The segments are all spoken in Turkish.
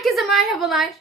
Herkese merhabalar.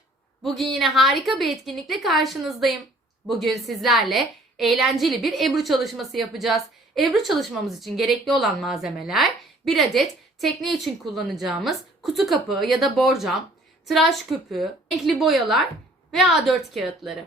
Bugün yine harika bir etkinlikle karşınızdayım. Bugün sizlerle eğlenceli bir Ebru çalışması yapacağız. Ebru çalışmamız için gerekli olan malzemeler bir adet tekne için kullanacağımız kutu kapağı ya da borcam, tıraş köpüğü, renkli boyalar ve A4 kağıtları.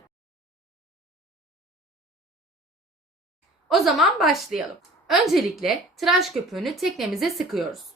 O zaman başlayalım. Öncelikle tıraş köpüğünü teknemize sıkıyoruz.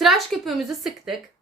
Tıraş köpüğümüzü sıktık.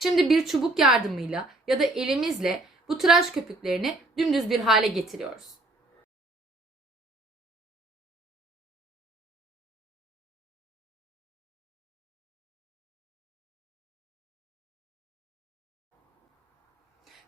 Şimdi bir çubuk yardımıyla ya da elimizle bu tıraş köpüklerini dümdüz bir hale getiriyoruz.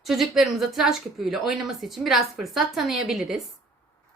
Çocuklarımıza tıraş köpüğüyle oynaması için biraz fırsat tanıyabiliriz.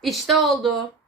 İşte oldu.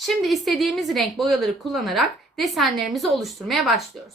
Şimdi istediğimiz renk boyaları kullanarak desenlerimizi oluşturmaya başlıyoruz.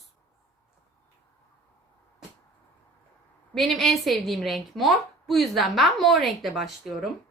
Benim en sevdiğim renk mor. Bu yüzden ben mor renkle başlıyorum.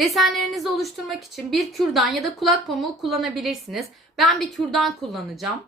Desenlerinizi oluşturmak için bir kürdan ya da kulak pamuğu kullanabilirsiniz. Ben bir kürdan kullanacağım.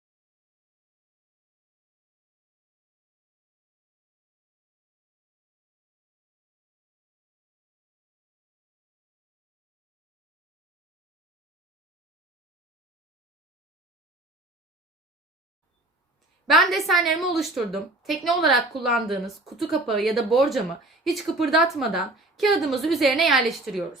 Ben desenlerimi oluşturdum. Tekne olarak kullandığınız kutu kapağı ya da borcamı hiç kıpırdatmadan kağıdımızı üzerine yerleştiriyoruz.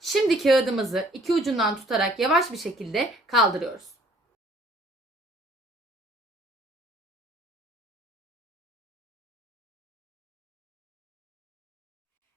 Şimdi kağıdımızı iki ucundan tutarak yavaş bir şekilde kaldırıyoruz.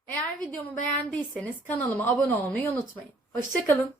Eğer videomu beğendiyseniz kanalıma abone olmayı unutmayın. Hoşçakalın.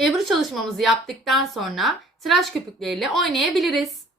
Ebru çalışmamızı yaptıktan sonra tıraş köpükleriyle oynayabiliriz.